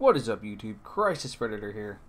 What is up, YouTube? Crisis Predator here.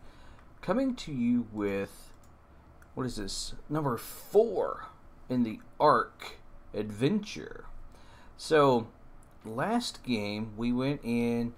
Coming to you with, what is this? Number four in the Ark Adventure. So, last game we went in,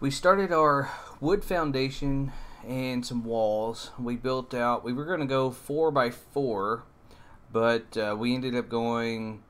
we started our wood foundation and some walls. We built out, we were going to go four by four, but uh, we ended up going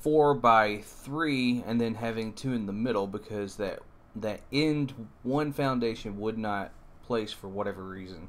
four by three and then having two in the middle because that that end one foundation would not place for whatever reason.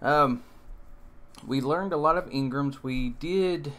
Um, we learned a lot of Engrams. We did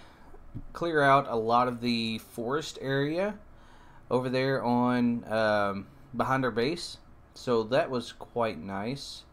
clear out a lot of the forest area over there on um, behind our base, so that was quite nice.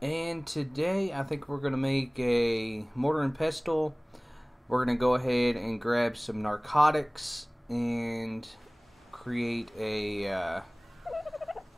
And today, I think we're going to make a mortar and pestle. We're going to go ahead and grab some narcotics and create a uh,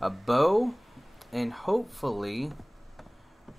a bow, and hopefully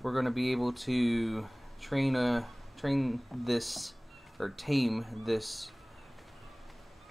we're going to be able to train a train this or tame this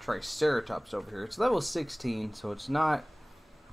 triceratops over here. It's level 16, so it's not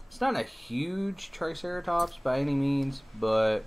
it's not a huge triceratops by any means, but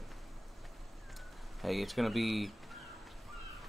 hey, it's going to be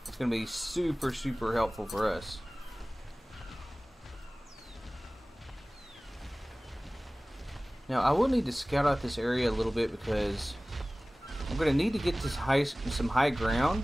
it's going to be super super helpful for us. Now I will need to scout out this area a little bit because I'm going to need to get this high, some high ground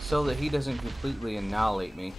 so that he doesn't completely annihilate me.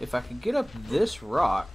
If I could get up this rock,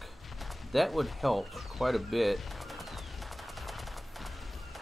that would help quite a bit.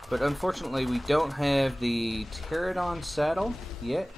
But unfortunately, we don't have the Pterodon saddle yet.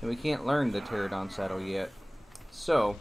And we can't learn the Pterodon saddle yet. So,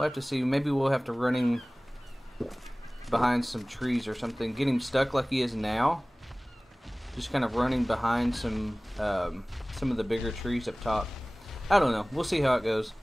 We'll have to see. Maybe we'll have to run him behind some trees or something. Get him stuck like he is now. Just kind of running behind some um, some of the bigger trees up top. I don't know. We'll see how it goes.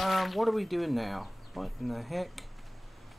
Um, what are we doing now? What in the heck?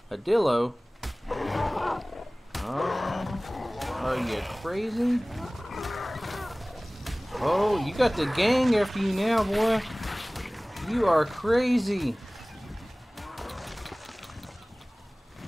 A dillo? Oh, are you crazy? Oh, you got the gang after you now, boy. You are crazy.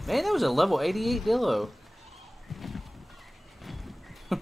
Man, that was a level 88 Dillo.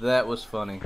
that was funny.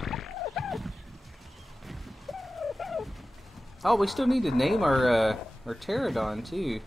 Oh, we still need to name our uh, our Pterodon too.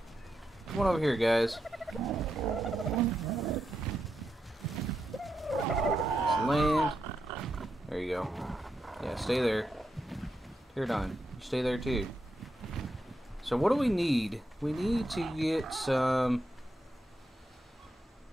Come on over here, guys. Land. There you go. Yeah, stay there. Pterodon, stay there too. So what do we need? We need to get some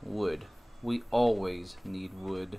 wood. We always need wood.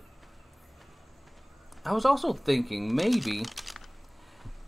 I was also thinking maybe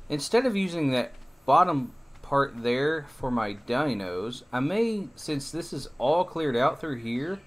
instead of using that bottom part there for my dinos, I may, since this is all cleared out through here,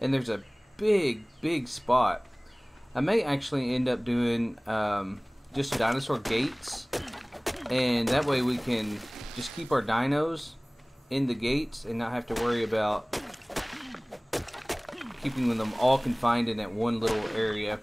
and there's a big, big spot I may actually end up doing um, just dinosaur gates, and that way we can just keep our dinos in the gates and not have to worry about keeping them all confined in that one little area.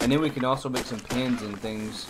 And then we can also make some pins and things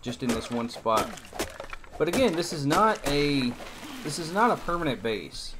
just in this one spot. But again, this is not a this is not a permanent base.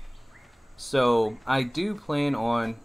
So I do plan on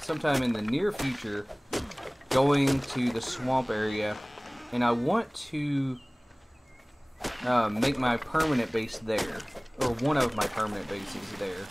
sometime in the near future going to the swamp area and I want to uh, make my permanent base there or one of my permanent bases there.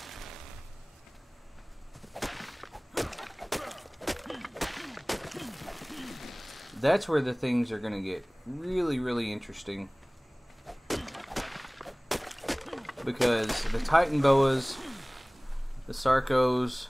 That's where the things are gonna get really really interesting. Because the Titan boas the Sarcos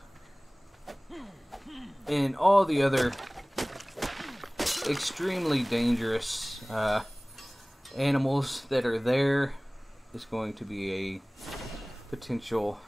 and all the other extremely dangerous uh, animals that are there is going to be a potential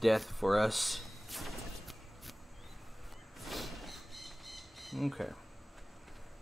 death for us. Okay.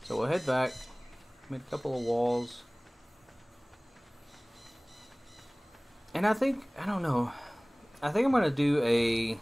So we'll head back, made a couple of walls. And I think, I don't know, I think I'm going to do a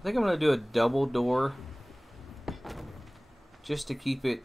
I think I'm going to do a double door just to keep it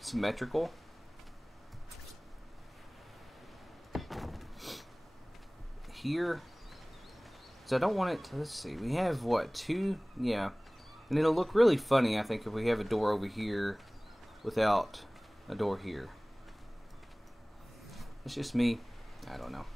symmetrical. Here, so I don't want it to, let's see, we have what, two? Yeah. And it'll look really funny, I think, if we have a door over here without a door here. It's just me. I don't know.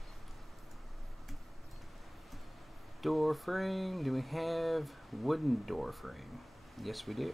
Door frame. Do we have wooden door frame? Yes, we do.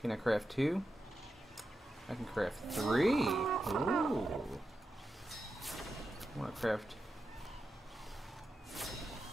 Can I craft two? I can craft three. Ooh. Want to craft.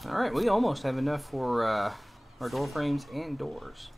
Alright, we almost have enough for uh, our door frames and doors.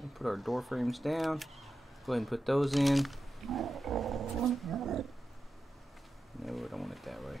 We'll put our door frames down. Go ahead and put those in. No, I don't want it that way.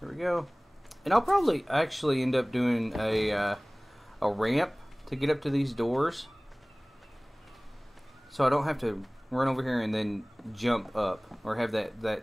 Here we go. And I'll probably actually end up doing a uh, a ramp to get up to these doors. So I don't have to run over here and then jump up or have that that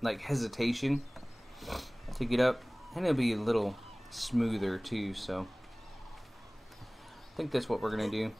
like hesitation to get up. And it'll be a little smoother too, so I think that's what we're gonna do.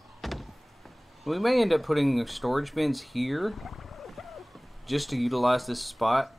We may end up putting storage bins here just to utilize this spot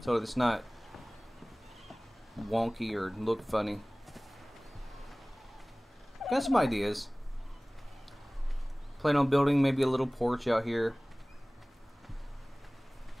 so it's not wonky or look funny. Got some ideas. Plan on building maybe a little porch out here.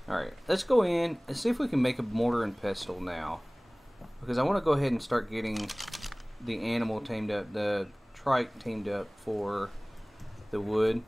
Alright, let's go in and see if we can make a mortar and pestle now. Because I want to go ahead and start getting the animal tamed up, the trike tamed up for the wood.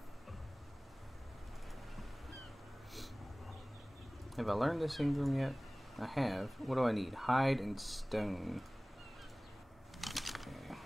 Have I learned this Engram yet? I have. What do I need? Hide and stone. Okay.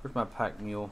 Where's my pack mule?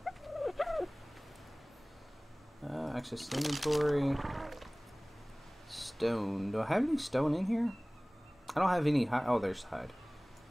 Uh, access inventory. Stone. Do I have any stone in here? I don't have any hide. Oh, there's hide.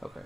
Okay.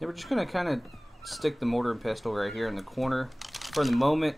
Yeah, we're just gonna kind of stick the mortar and pestle right here in the corner for the moment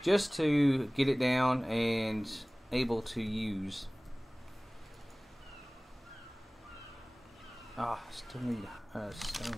just to get it down and able to use. Ah, still need uh, stone.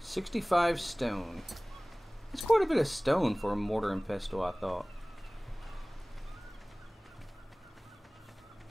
Sixty-five stone. It's quite a bit of stone for a mortar and pestle, I thought.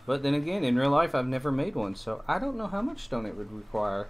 But then again, in real life, I've never made one, so I don't know how much stone it would require.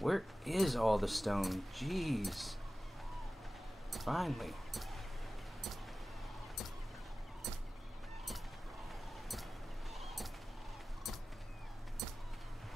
Where is all the stone? Jeez. Finally.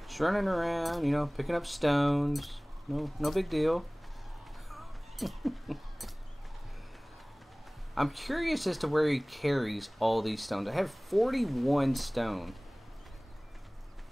Just running around, you know, picking up stones. No, no big deal. I'm curious as to where he carries all these stones. I have 41 stone.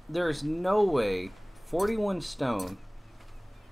There is no way 41 stone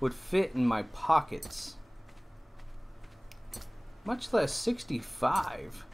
would fit in my pockets. Much less 65.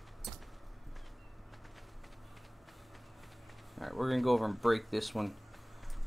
Alright, we're going to go over and break this one.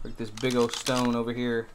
Break this big old stone over here.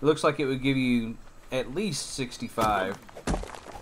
It looks like it would give you at least 65.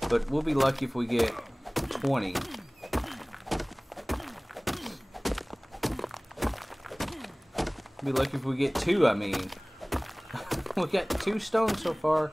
But we'll be lucky if we get 20. Be lucky if we get two, I mean. we got two stone so far.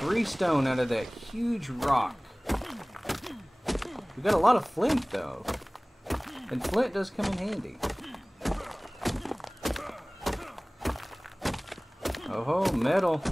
Three stone out of that huge rock. We got a lot of flint, though. And flint does come in handy. Oh, metal.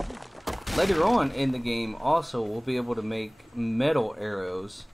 Later on in the game, also, we'll be able to make metal arrows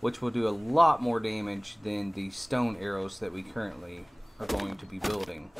which will do a lot more damage than the stone arrows that we currently are going to be building.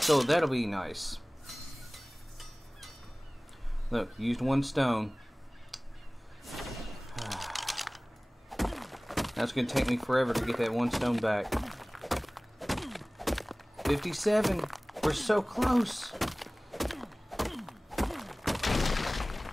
So that'll be nice. Look, used one stone. That's going to take me forever to get that one stone back. 57! We're so close!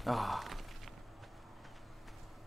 Ah. Oh.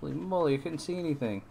Holy moly, I couldn't see anything.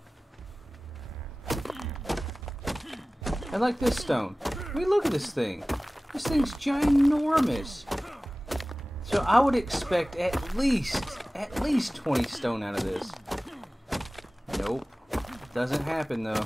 I like this stone. I mean, look at this thing. This thing's ginormous. So I would expect at least at least 20 stone out of this. Nope. Doesn't happen, though.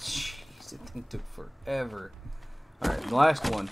Jeez, that thing took forever. Alright, the last one.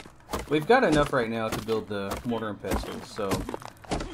We've got enough right now to build the mortar and pestle, so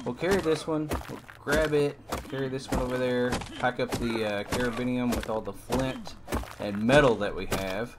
we'll carry this one, we'll grab it, carry this one over there, pack up the uh, carabinium with all the flint and metal that we have.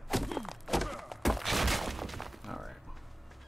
Alright,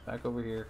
back over here.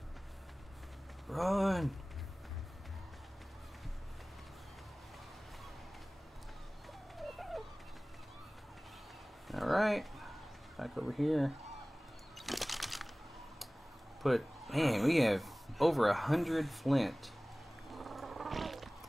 Run! Alright, back over here. Put, man, we have over a hundred flint.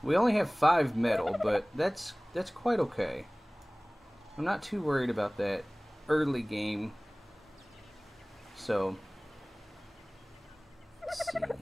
We only have five metal, but that's that's quite okay. I'm not too worried about that early game. So, let's see.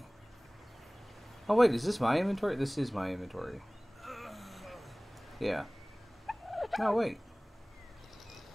Oh wait, is this my inventory? This is my inventory. Yeah. No, wait.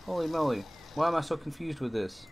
Holy moly. Why am I so confused with this?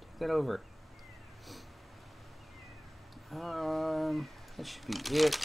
Take that over. Um, that should be it.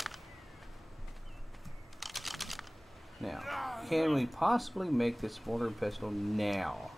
Now, can we possibly make this mortar and pestle now?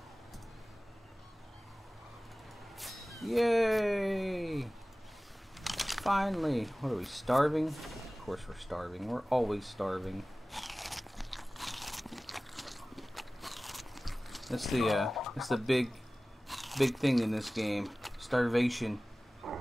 Yay! Finally! What are we, starving? Of course we're starving. We're always starving. That's the, uh, that's the big, big thing in this game. Starvation. Alright,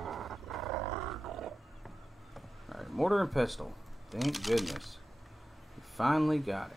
mortar and pestle. Thank goodness. We finally got it.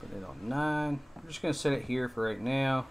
Put it on 9. I'm just going to set it here for right now.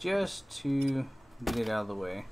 Just to get it out of the way.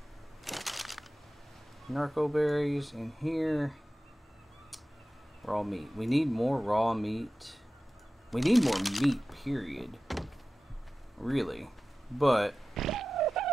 Narco berries in here. Raw meat. We need more raw meat. We need more meat, period. Really. But,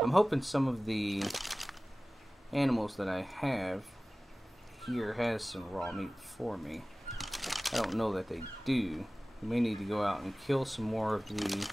I'm hoping some of the animals that I have here has some raw meat for me. I don't know that they do. We may need to go out and kill some more of the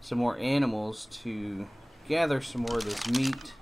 some more animals to gather some more of this meat.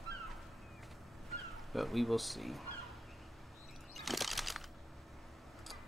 But we will see.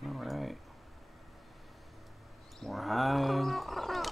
Alright. More hide.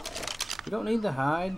We don't need the hide.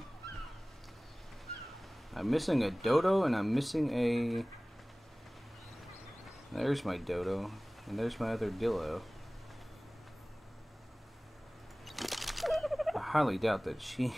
I'm missing a dodo and I'm missing a... There's my dodo. And there's my other dillo. I highly doubt that she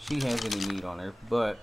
she has any meat on her, but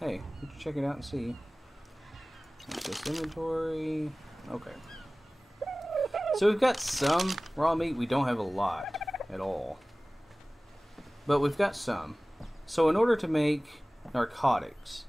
hey, let's check it out and see. Access inventory. Okay. So we've got some raw meat. We don't have a lot at all. But we've got some. So in order to make narcotics,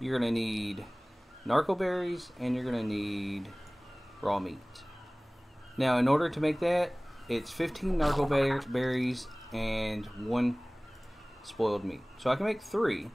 you're going to need narco berries and you're going to need raw meat. Now in order to make that, it's 15 narco berries and one spoiled meat. So I can make three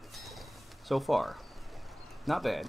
so far. Not bad.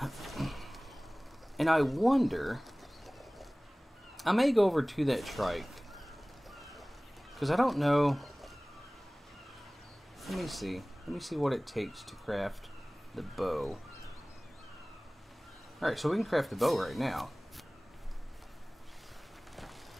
And I wonder... I may go over to that trike. Because I don't know... Let me see. Let me see what it takes to craft the bow. Alright, so we can craft the bow right now.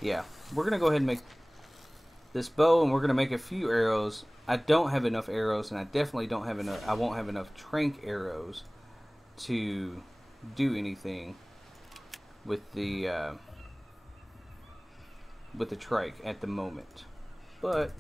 Yeah, we're going to go ahead and make this bow and we're going to make a few arrows. I don't have enough arrows and I definitely don't have enough, I won't have enough trank arrows to do anything with the uh, with the trike at the moment. But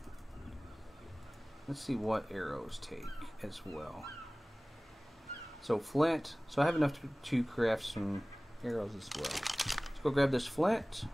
let's see what arrows take as well. So flint. So I have enough to, to craft some arrows as well. Let's go grab this flint.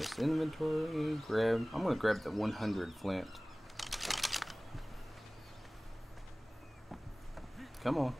Access inventory. Grab. I'm gonna grab the 100 flint. Come on.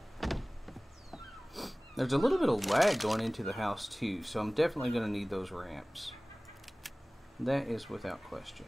There's a little bit of lag going into the house too, so I'm definitely to need those ramps. That is without question.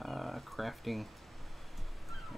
Uh, crafting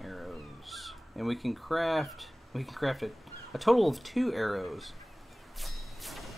arrows. And we can craft, we can craft a, a total of two arrows.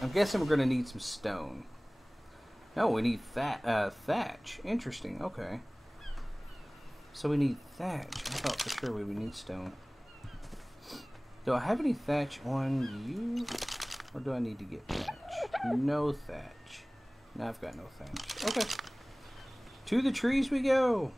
I'm guessing we're to need some stone. No, we need that uh, thatch. Interesting. Okay. So we need thatch. I thought for sure we would need stone. Do I have any thatch on you? Or do I need to get thatch? No thatch. Now I've got no thatch. Okay. To the trees we go.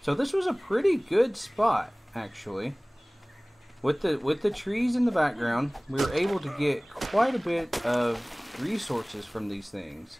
So this was a pretty good spot, actually. With the with the trees in the background, we were able to get quite a bit of resources from these things.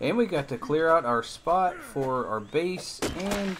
And we got to clear out our spot for our base, and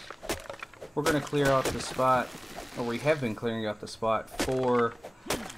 we're going to clear out the spot, or we have been clearing out the spot for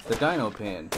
the dino pen.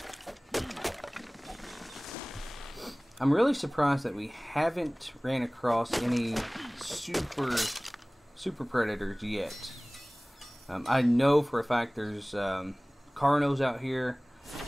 I'm really surprised that we haven't ran across any super super predators yet. Um, I know for a fact there's um, Carnos out here.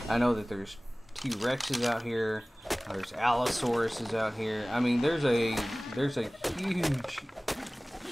I know that there's T-Rexes out here. There's Allosauruses out here. I mean, there's a there's a huge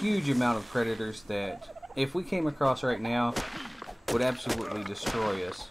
huge amount of predators that if we came across right now would absolutely destroy us.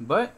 But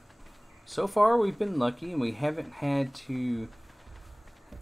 so far we've been lucky and we haven't had to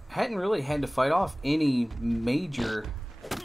hadn't really had to fight off any major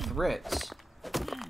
threats.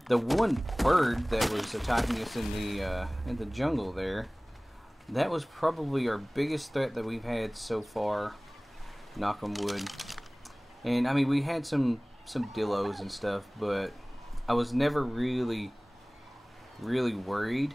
The one bird that was attacking us in the uh, in the jungle there, that was probably our biggest threat that we've had so far. Knock on wood. And I mean, we had some some dillos and stuff, but I was never really really worried.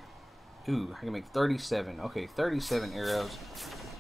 Ooh, I can make 37. Okay, 37 arrows.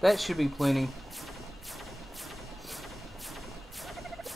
That should be plenty.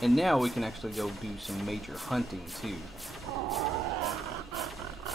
And now we can actually go do some major hunting too.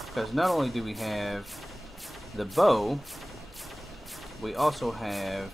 Because not only do we have the bow, we also have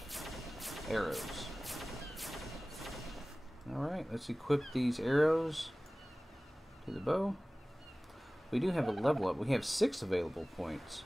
arrows. Alright, let's equip these arrows to the bow. We do have a level up. We have six available points.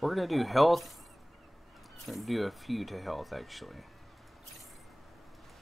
We're going to do health. We're going to do a few to health, actually.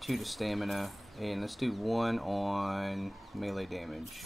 Two to stamina. And let's do one on melee damage.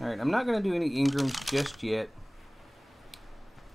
Alright, I'm not going to do any Engrams just yet.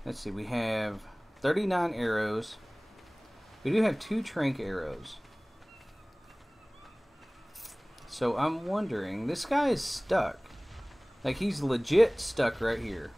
Let's see, we have 39 arrows. We do have two Trank arrows. So I'm wondering, this guy is stuck. Like, he's legit stuck right here.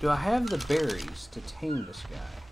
Do I have the berries to tame this guy?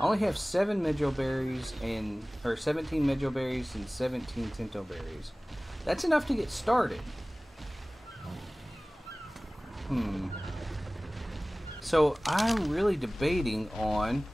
I only have 7 Mejoberries and, or 17 Mejoberries and 17 Tinto berries. That's enough to get started. Hmm. So I'm really debating on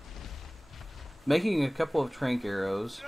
making a couple of trank arrows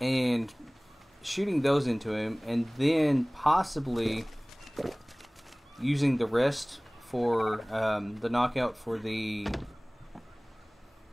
and shooting those into him and then possibly using the rest for um, the knockout for the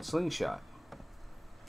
slingshot.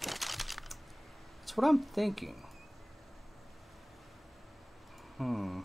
That's what I'm thinking. Hmm.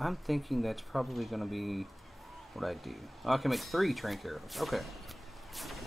I'm thinking that's probably going to be what I do. Oh, I can make three trank arrows. Okay.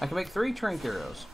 I can make three trank arrows.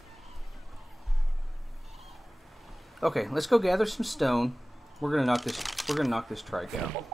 Okay, let's go gather some stone. We're gonna knock this. We're gonna knock this trike out,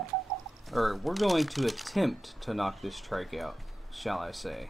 or we're going to attempt to knock this trike out, shall I say?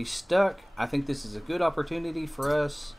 He's stuck. I think this is a good opportunity for us.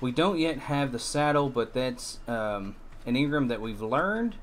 We don't yet have the saddle, but that's um, an Engram that we've learned,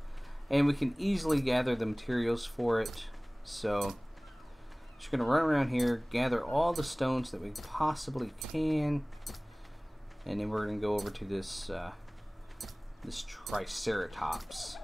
and we can easily gather the materials for it. So, just going to run around here, gather all the stones that we possibly can, and then we're going to go over to this uh, this Triceratops.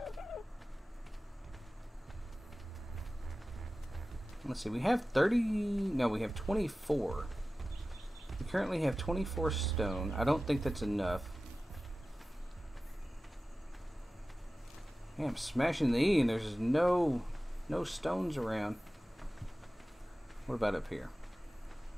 Let's see, we have 30, no, we have 24. We currently have 24 stone. I don't think that's enough. Yeah, I'm smashing the E and there's no, no stones around. What about up here?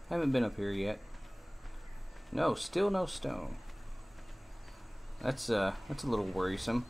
Haven't been up here yet. No, still no stone. That's uh, that's a little worrisome.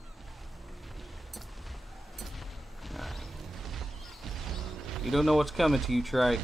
You don't know what's coming to you, Trike.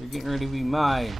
You're getting ready to be mine.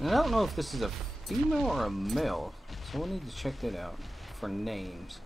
And I don't know if this is a female or a male, so we'll need to check that out for names.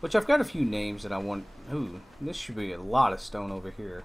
Which I've got a few names that I want. Ooh, this should be a lot of stone over here.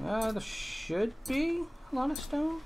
Uh, there should be a lot of stone.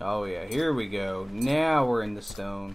Oh yeah, here we go. Now we're in the stone.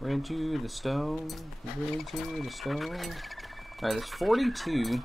We're into the stone. We're into the stone. Alright, there's 42.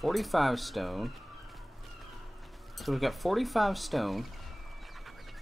45 stone. So we've got 45 stone.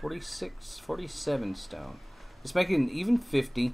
46, 47 stone. Let's make it an even 50.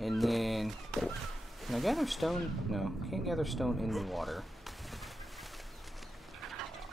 And then... Can I gather stone? No, can't gather stone in the water.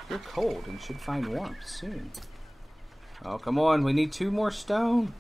You're cold and should find warmth soon. Oh, come on. We need two more stone.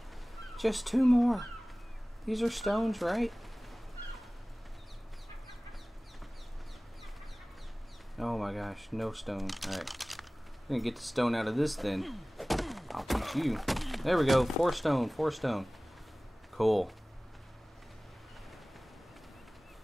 Just two more. These are stones, right? Oh my gosh, no stone. Alright. I'm gonna get the stone out of this then. I'll teach you. There we go. Four stone, four stone. Cool.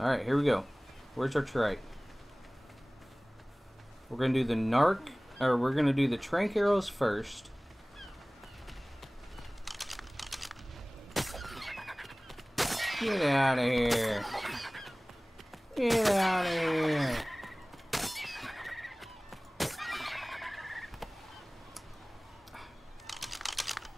Alright, here we go. Where's our trike? We're gonna do the narc, or we're gonna do the trank arrows first. Get out of here. Get out of here.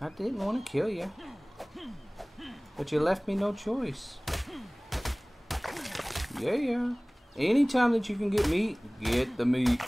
I didn't want to kill you. But you left me no choice. Yeah, yeah. Anytime that you can get meat, get the meat.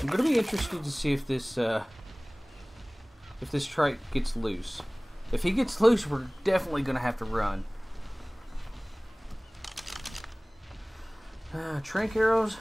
I'm gonna be interested to see if this uh, if this trike gets loose. If he gets loose, we're definitely going to have to run. Uh, trank arrows.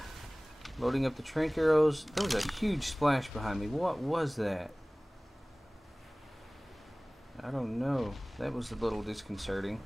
Loading up the trank arrows. There was a huge splash behind me. What was that? I don't know. That was a little disconcerting.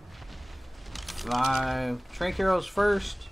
Five trank arrows first.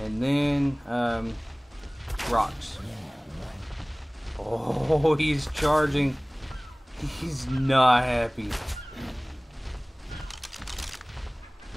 And then um, rocks. Oh, he's charging. He's not happy.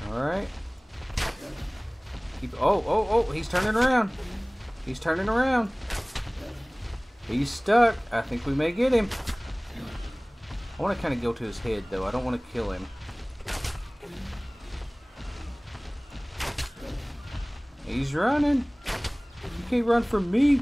Alright. Oh oh oh he's turning around. He's turning around. He's stuck. I think we may get him. I want to kind of go to his head though. I don't want to kill him. He's running. You can't run from me.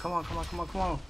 Come on, come on, come on, come on.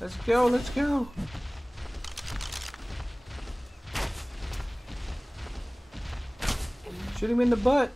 Let's go, let's go. Shoot him in the butt.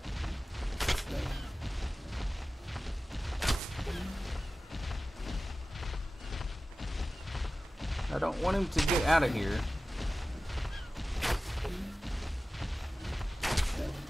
I don't want him to get out of here.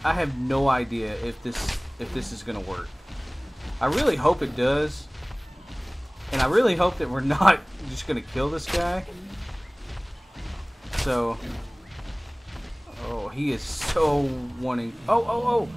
I have no idea if this if this is gonna work. I really hope it does. And I really hope that we're not just going to kill this guy. So... Oh, he is so wanting... Oh, oh, oh!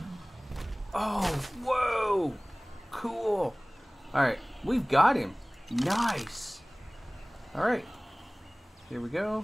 Oh, whoa! Cool! Alright, we've got him. Nice! Alright. Here we go.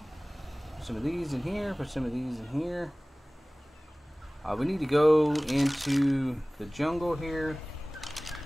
Put some of these in here. Put some of these in here. Uh, we need to go into the jungle here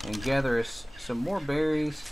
and gather us some more berries.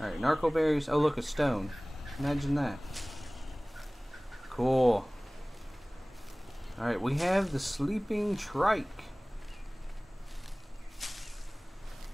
Alright, narco berries. Oh, look, a stone. Imagine that. Cool. Alright, we have the sleeping trike.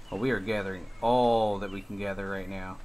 Well, we are gathering all that we can gather right now.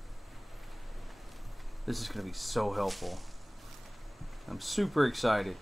This is going to be so helpful. I'm super excited.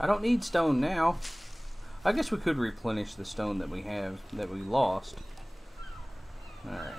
I don't need stone now. I guess we could replenish the stone that we have, that we lost. Alright.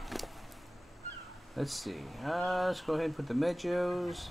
Let's see. Uh, let's go ahead and put the Mejos.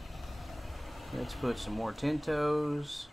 Let's put some more Tintos.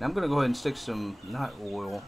Now I'm going to go ahead and stick some, not oil,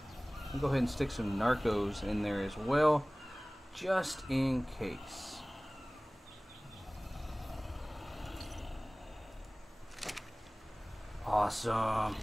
I'm go ahead and stick some Narcos in there as well, just in case. Awesome.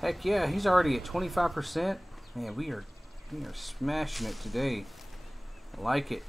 Heck yeah, he's already at 25%. Man, we are we are smashing it today. I like it.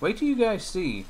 Wait till you guys see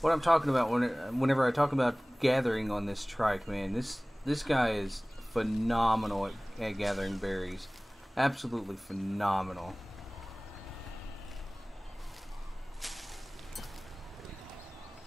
what I'm talking about when, whenever I talk about gathering on this trike, man. This this guy is phenomenal at, at gathering berries. Absolutely phenomenal.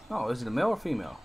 Oh, is it a male or female?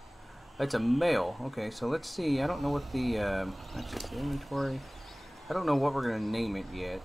It's a male. Okay, so let's see. I don't know what the um, that's the inventory. I don't know what we're gonna name it yet.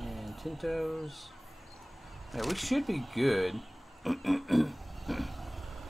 And Tintos. Yeah, we should be good. He's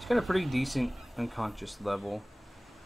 got a pretty decent unconscious level.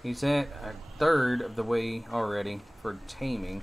He's at a third of the way already for taming.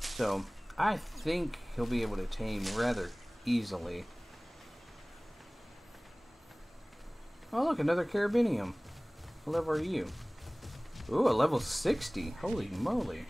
So, I think he'll be able to tame rather easily. Oh look, another Carabinium. What level are you? Ooh, a level 60. Holy moly.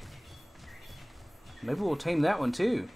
Maybe we'll tame that one too.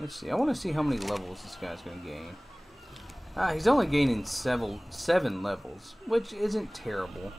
Let's see. I want to see how many levels this guy's going to gain. Ah, he's only gaining seven, seven levels, which isn't terrible.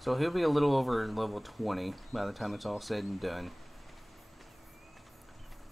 So he'll be a little over level 20 by the time it's all said and done.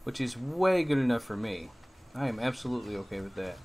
Which is way good enough for me. I am absolutely okay with that.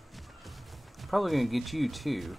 Probably going to get you too.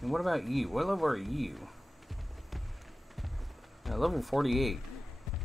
And what about you? What level are you? Uh, level 48.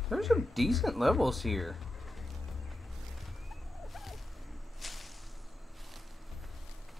There's some decent levels here.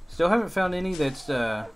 Still haven't found any that's uh,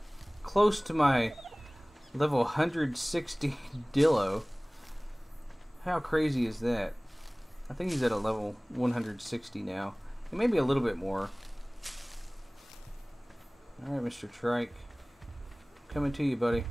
close to my level 160 Dillo. How crazy is that? I think he's at a level 160 now. Maybe a little bit more. Alright, Mr. Trike. Coming to you, buddy.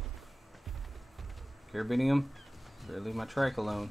Carabinium. Better leave my trike alone.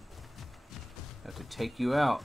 I Have to take you out.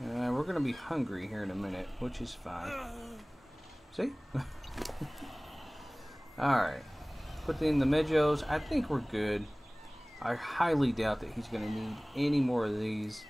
Uh, we're going to be hungry here in a minute, which is fine. See? Alright. Put in the Mejos. I think we're good. I highly doubt that he's going to need any more of these.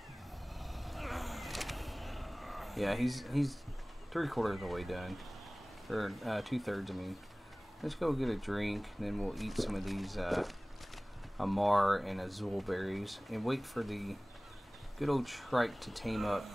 Yeah, he's he's three quarters of the way done. Or uh, two thirds, I mean. Let's go get a drink, and then we'll eat some of these uh, Amar and Azul berries and wait for the good old trike to tame up.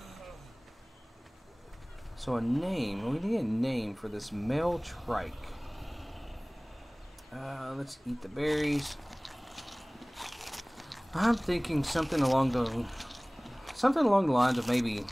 So a name, we need a name for this male trike. Uh, let's eat the berries. I'm thinking something along the something along the lines of maybe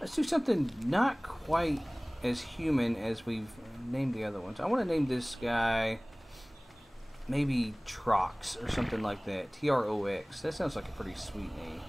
let's do something not quite as human as we've named the other ones. I want to name this guy maybe Trox or something like that. T R O X. That sounds like a pretty sweet name.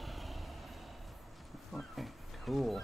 Okay, cool.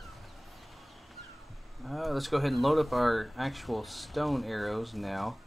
Uh, let's go ahead and load up our actual stone arrows now.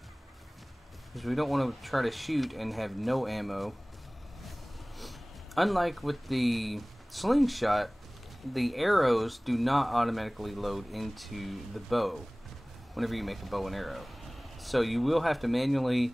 Because we don't want to try to shoot and have no ammo. Unlike with the slingshot, the arrows do not automatically load into the bow whenever you make a bow and arrow. So you will have to manually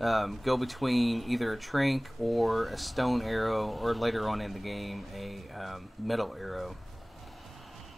um, go between either a trank or a stone arrow, or later on in the game, a um, metal arrow.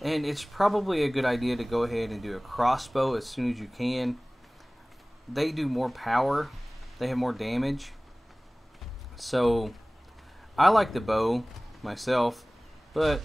And it's probably a good idea to go ahead and do a crossbow as soon as you can. They do more power, they have more damage. So, I like the bow myself, but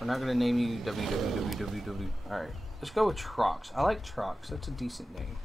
we're not going to name you WWWWW. Alright, let's go with Trox. I like Trox, that's a decent name.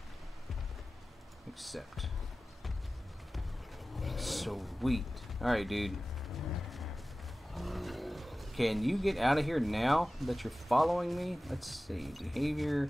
Accept. Sweet. Alright, dude. Can you get out of here now that you're following me? Let's see. Behavior.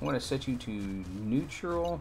I want to set you to neutral.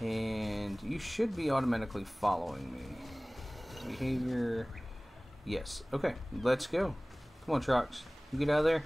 And you should be automatically following me. Behavior. Yes. Okay. Let's go. Come on, Trox. You get out of there.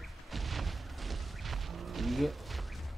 You get...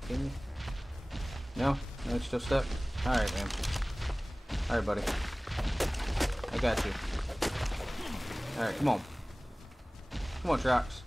Can you? No? No, it's still stuck? Alright, man. Alright, buddy. I got you. Alright, come on. Come on, Trox.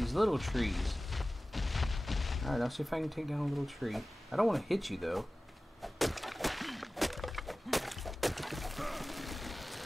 These little trees. Alright, I'll see if I can take down a little tree. I don't want to hit you, though.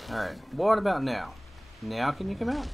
Alright, what about now? Now can you come out?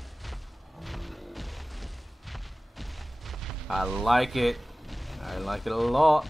I like it. I like it a lot.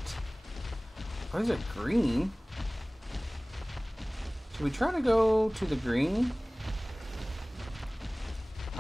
Why is it green? Should we try to go to the green?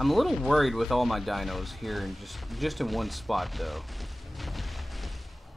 I'm a little worried with all my dinos here and just just in one spot though.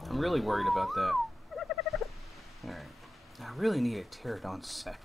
I'm really worried about that. Alright. I really need a pterodon saddle.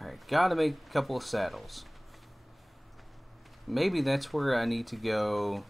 Alright, gotta make a couple of saddles. Maybe that's where I need to go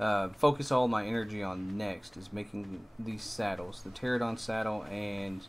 uh, focus all my energy on next is making these saddles. The pterodon saddle and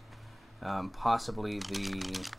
um, possibly the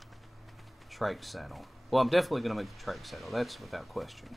trike saddle. Well, I'm definitely going to make the trike saddle. That's without question.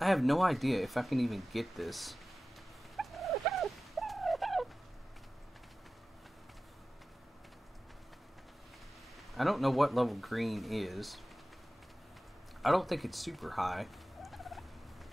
I have no idea if I can even get this. I don't know what level green is. I don't think it's super high.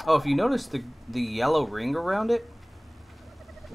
Oh, if you notice the the yellow ring around it,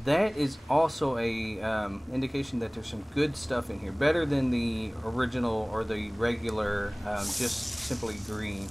that is also a um, indication that there's some good stuff in here. Better than the original or the regular, um, just simply green.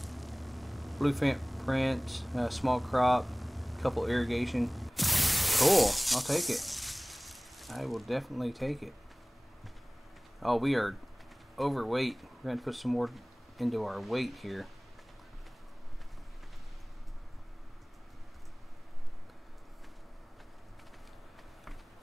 Blue print, uh, small crop, couple irrigation. Cool, I'll take it. I will definitely take it. Oh, we are overweight. We're to put some more into our weight here.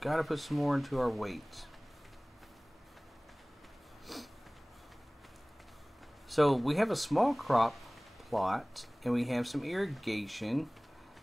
Gotta put some more into our weight. So we have a small crop plot and we have some irrigation.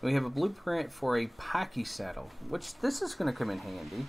We have a blueprint for a Pachy saddle, which this is going to come in handy.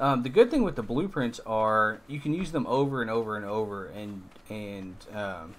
Um, the good thing with the blueprints are you can use them over and over and over and and um,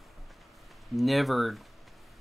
never,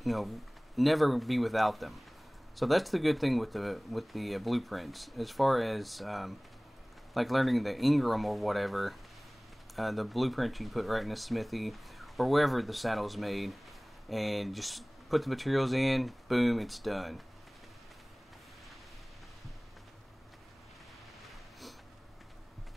you know, never be without them. So that's the good thing with the with the uh, blueprints. As far as um, like learning the Engram or whatever, uh, the blueprint you put right in the smithy or wherever the saddle's made, and just put the materials in. Boom, it's done.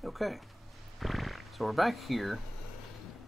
Okay, so we're back here.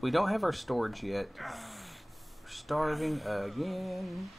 We don't have our storage yet. We're starving again.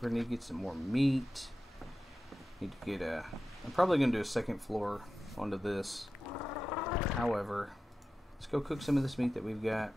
We're gonna need to get some more meat. Need to get a. I'm probably gonna do a second floor onto this. However, let's go cook some of this meat that we've got.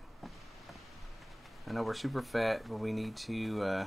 I know we're super fat, but we need to. Uh,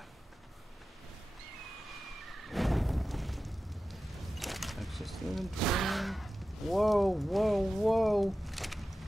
Whoa, whoa, whoa!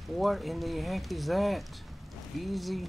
What in the heck is that? Easy.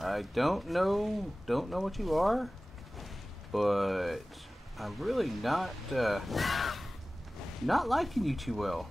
I don't know, don't know what you are, but I'm really not, uh, not liking you too well.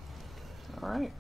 Alright.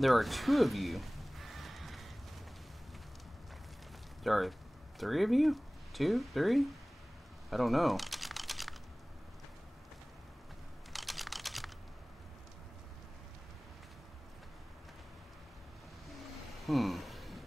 There are two of you. There are three of you? Two? Three? I don't know. Hmm.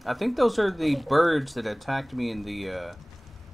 I think those are the birds that attacked me in the uh,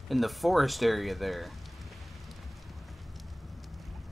in the forest area there.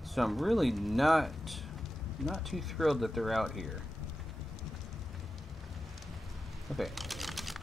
So I'm really not not too thrilled that they're out here. Okay.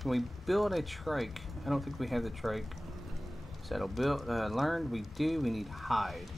Can we build a trike? I don't think we have the trike. Saddle built uh, learned. We do. We need hide.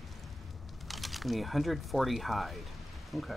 We need 140 hide. Okay.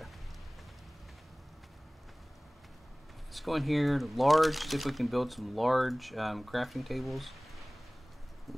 Let's go in here, large, see if we can build some large um, crafting tables.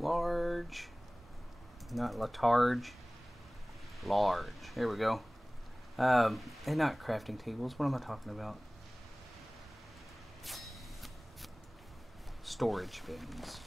Large, not latarge, large. Here we go. Um, and not crafting tables. What am I talking about? Storage bins.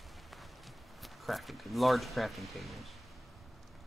Crafting, large crafting tables.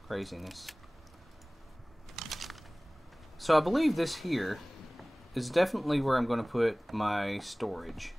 Craziness. So I believe this here is definitely where I'm going to put my storage.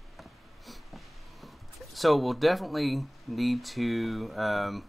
So we'll definitely need to um,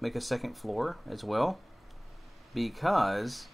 make a second floor as well because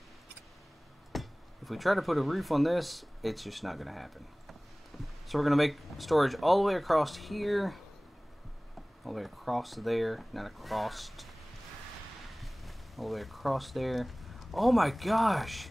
if we try to put a roof on this, it's just not going to happen. So we're going to make storage all the way across here, all the way across there, not across, all the way across there. Oh my gosh!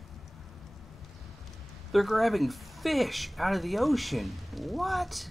They're grabbing fish out of the ocean. What?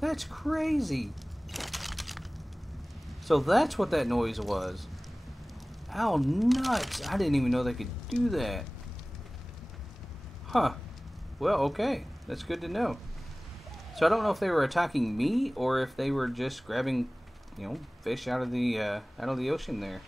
That's crazy. So that's what that noise was. How nuts. I didn't even know they could do that. Huh. Well, okay. That's good to know. So I don't know if they were attacking me or if they were just grabbing, you know, fish out of the uh, out of the ocean there.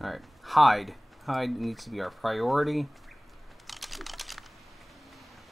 All right, hide. Hide needs to be our priority.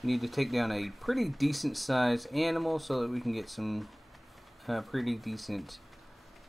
We need to take down a pretty decent sized animal so that we can get some uh, pretty decent,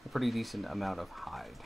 a pretty decent amount of hide.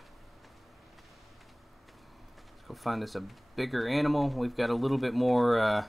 Let's go find us a bigger animal. We've got a little bit more, uh,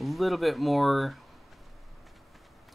a little bit more.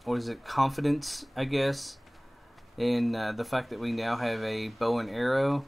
What is it? Confidence, I guess, in uh, the fact that we now have a bow and arrow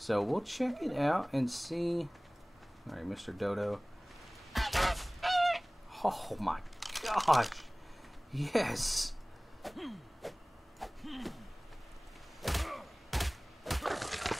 so we'll check it out and see. All right, Mr. Dodo. Oh my gosh. Yes.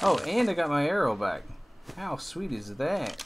Oh, and I got my arrow back. How sweet is that?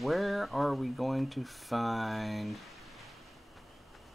Where are we going to find...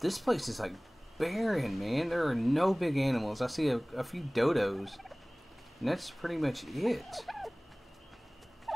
This place is like barren, man. There are no big animals. I see a, a few dodos. And that's pretty much it.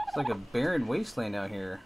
It's like a barren wasteland out here.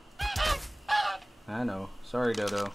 I know. Sorry, Dodo.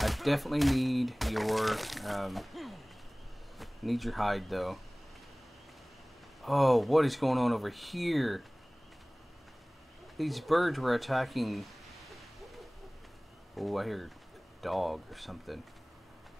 I definitely need your, um, need your hide, though. Oh, what is going on over here? These birds were attacking... Oh, I hear dog or something.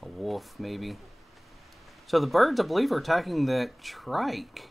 A wolf, maybe. So the birds, I believe, are attacking that trike.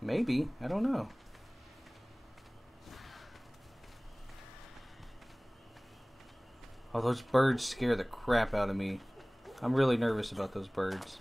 Maybe. I don't know. Oh, those birds scare the crap out of me. I'm really nervous about those birds.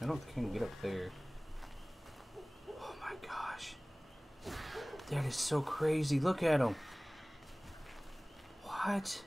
I don't think I can get up there. Oh my gosh. That is so crazy. Look at them. What?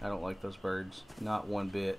I don't like those birds. Not one bit.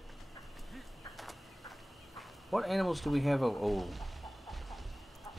What animals do we have? Oh, oh.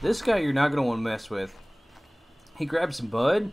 This guy you're not going to want to mess with. He grabs some mud,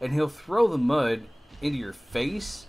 and he'll throw the mud into your face,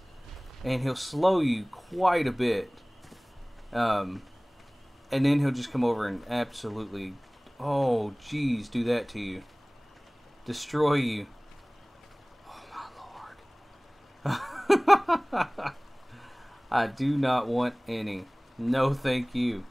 and he'll slow you quite a bit. Um, and then he'll just come over and absolutely, oh, jeez, do that to you. Destroy you. I do not want any. No, thank you.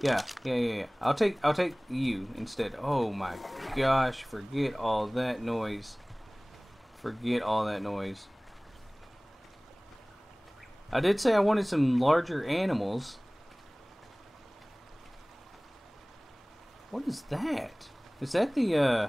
Yeah, yeah, yeah, yeah. I'll take, I'll take you instead. Oh my gosh! Forget all that noise. Forget all that noise. I did say I wanted some larger animals. What is that? Is that the, uh...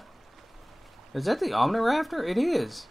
Is that the Omniraptor? It is.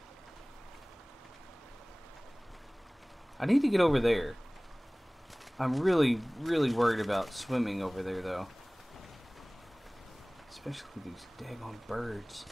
I need to get over there. I'm really, really worried about swimming over there, though. Especially these daggone birds.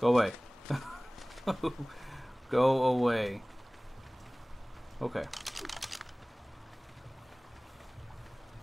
Go away. Go away. Okay.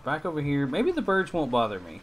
Back over here. Maybe the birds won't bother me.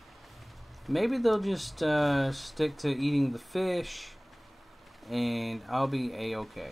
Maybe they'll just uh, stick to eating the fish and I'll be a-okay.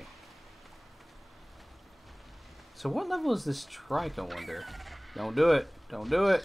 So what level is this trike, I wonder? Don't do it. Don't do it.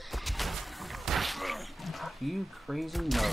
You crazy no.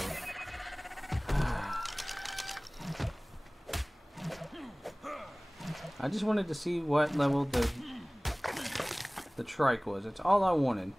I just wanted to see what level the the trike was. That's all I wanted.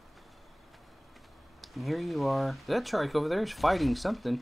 And here you are. That trike over there is fighting something.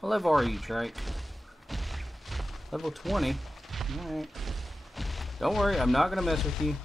What level are you, trike? Level 20. Alright. Don't worry, I'm not going to mess with you.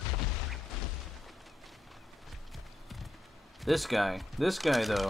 This guy. This guy, though.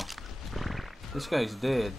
This guy's dead.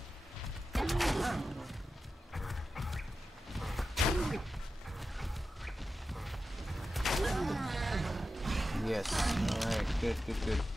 Yes. Alright, good, good, good.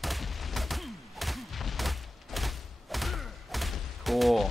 Cool.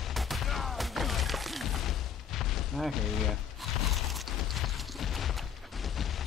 I hear you.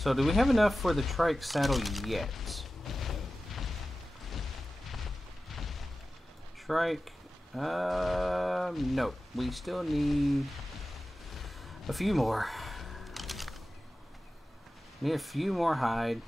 So do we have enough for the trike saddle yet? Trike. Um, no. We still need a few more. Need a few more hide.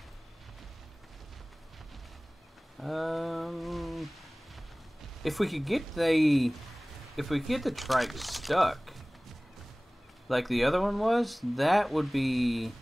Um, if we could get the, if we get the trike stuck, like the other one was, that would be,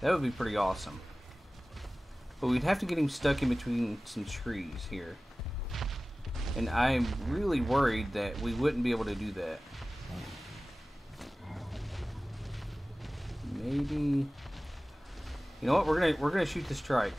that would be pretty awesome. But we'd have to get him stuck in between some trees here. And I'm really worried that we wouldn't be able to do that. Maybe. You know what? We're gonna we're gonna shoot this trike.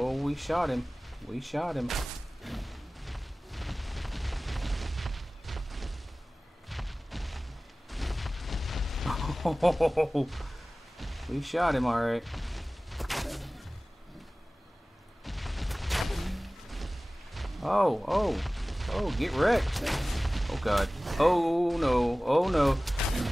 Oh, we shot him. We shot him. Oh, we shot him all right. Oh, oh, oh, get wrecked. Oh god. Oh no, oh no.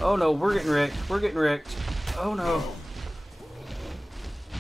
Oh no, we're getting wrecked. We're getting wrecked. Oh no.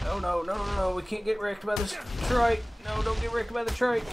Oh no, no, no, no, we can't get wrecked by this trike. No, don't get wrecked by the trike.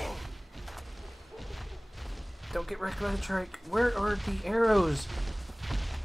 Don't get wrecked by the trike. Where are the arrows?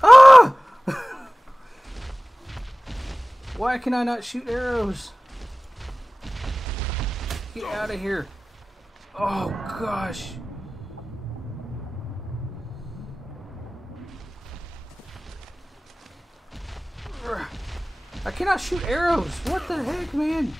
Ah! Why can I not shoot arrows? Get out of here. Oh gosh. I cannot shoot arrows. What the heck, man?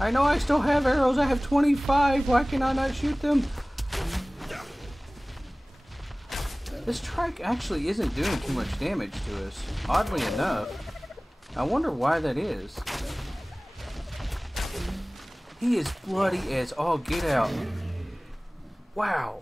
I know I still have arrows. I have 25. Why can I not shoot them? This trike actually isn't doing too much damage to us, oddly enough. I wonder why that is. He is bloody as all get out. Wow.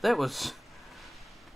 That was...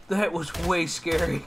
That was way scary.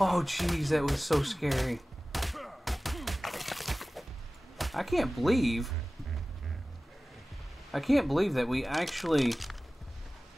Oh, jeez, that was so scary. I can't believe... I can't believe that we actually...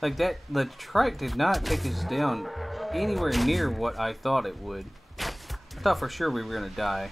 Like, that... The trike did not take us down anywhere near what I thought it would. I thought for sure we were going to die.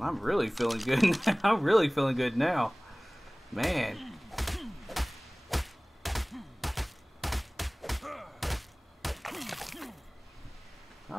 I'm really feeling good. I'm really feeling good now. Man.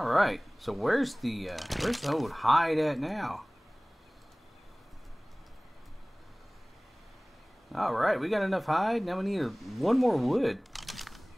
All right. So where's the uh, where's the old hide at now? All right, we got enough hide. Now we need one more wood.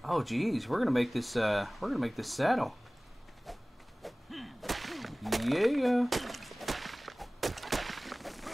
Oh, geez, we're gonna make this. Uh, we're gonna make this saddle. Yeah.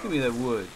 Give me that wood.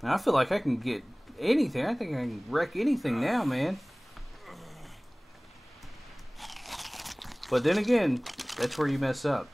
Now, I feel like I can get anything. I think I can wreck anything now, man. But then again, that's where you mess up.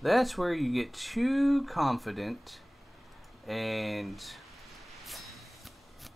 That's where you get too confident and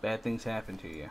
bad things happen to you.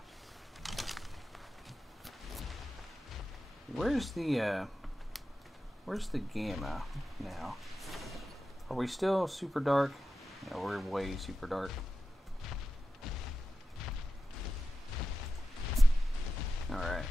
Where's the, uh, where's the gamma now? Are we still super dark? Yeah, we're way super dark. Alright.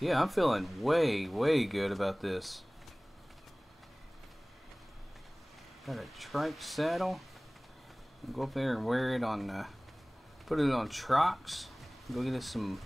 Yeah, I'm feeling way, way good about this. Got a trike saddle. Go up there and wear it on, uh, put it on trucks. Go get us some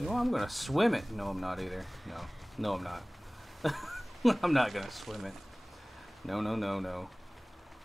you know, I'm gonna swim it. No, I'm not either. No, no, I'm not. I'm not gonna swim it. No, no, no, no.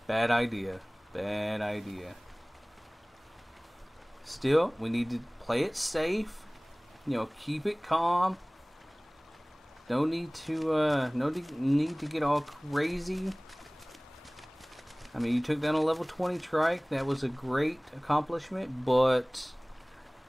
Bad idea. Bad idea. Still, we need to play it safe. You know, keep it calm. No need to, uh, no need to get all crazy. I mean, you took down a level 20 trike. That was a great accomplishment, but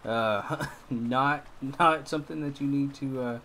uh, not not something that you need to, uh,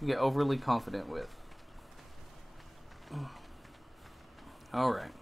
to get overly confident with. All right.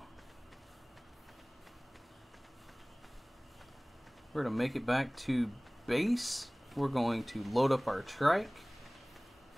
We're going to make it back to base. We're going to load up our trike.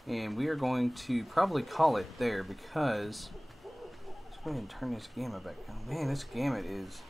And we are going to probably call it there because... Let's go ahead and turn this gamma back on. Man, this gamma is...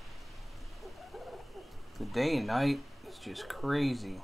The day and night is just crazy.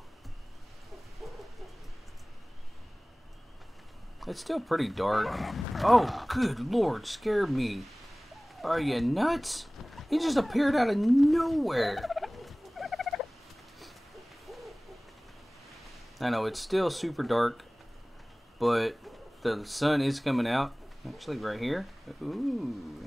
It's still pretty dark. Oh, good lord, scared me. Are you nuts? He just appeared out of nowhere. I know, it's still super dark, but the sun is coming out. Actually, right here. Ooh,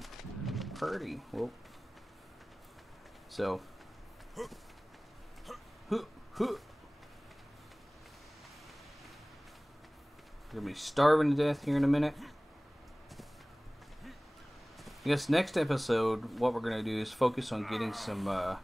pretty. Whoa. So. You're gonna be starving to death here in a minute. I guess next episode, what we're gonna do is focus on getting some, uh,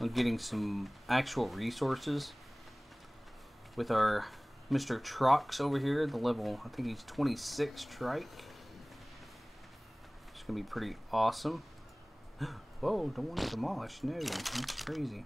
on getting some actual resources with our Mr. Trox over here, the level, I think he's 26 trike. It's gonna be pretty awesome. Whoa, don't want to demolish, no, that's crazy.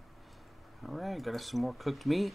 Alright, got us some more cooked meat.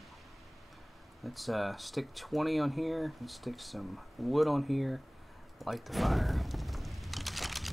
Let's uh, stick 20 on here and stick some wood on here. Light the fire.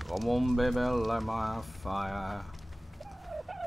Come on, baby, light my fire.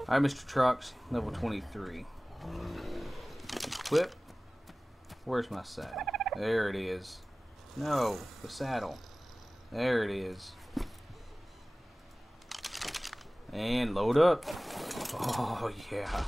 Alright, Mr. Trucks, level 23. Equip. Where's my saddle? There it is. No, the saddle. There it is. And load up. Oh, yeah.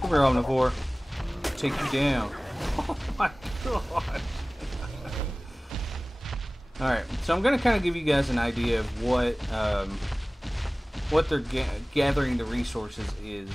Come here, Omnivore. Take you down. Oh my god. Alright, so I'm going to kind of give you guys an idea of what um, what they're ga gathering the resources is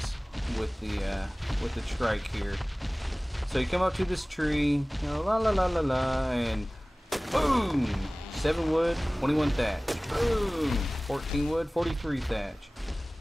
with the uh, with the trike here. So you come up to this tree, la la la la la, and boom! 7 wood, 21 thatch. Boom! 14 wood, 43 thatch.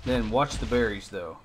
Then watch the berries though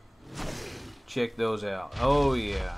check those out. Oh yeah.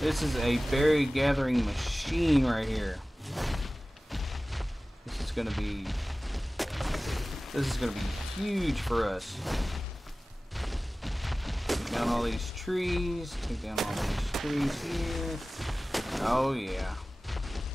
This is a berry gathering machine right here. This is gonna be this is gonna be huge for us. Take down all these trees, take down all these trees here. Oh yeah.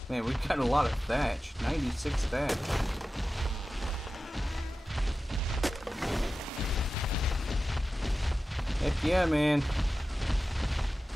Man, we've got a lot of thatch. 96 thatch. Heck yeah, man.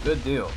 Good deal.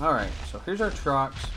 Alright, so here's our trucks.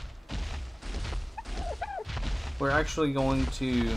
We're actually going to...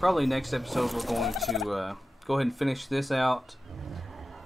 Probably next episode we're going to uh, go ahead and finish this out.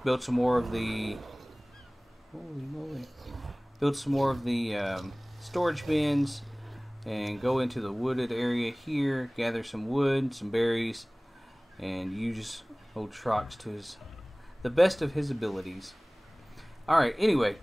Build some more of the... Holy moly. Build some more of the um, storage bins. And go into the wooded area here. Gather some wood, some berries and use just old Trox to his the best of his abilities. Alright, anyway.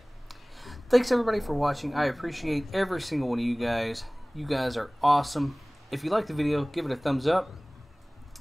Thanks everybody for watching. I appreciate every single one of you guys. You guys are awesome. If you like the video, give it a thumbs up.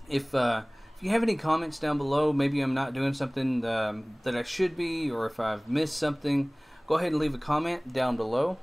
If uh, if you have any comments down below, maybe I'm not doing something um, that I should be, or if I've missed something, go ahead and leave a comment down below.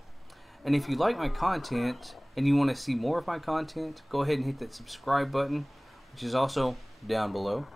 And if you like my content and you want to see more of my content, go ahead and hit that subscribe button, which is also down below.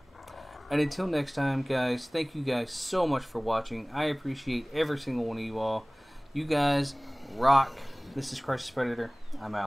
And until next time, guys, thank you guys so much for watching. I appreciate every single one of you all. You guys rock. This is Crisis Predator. I'm out.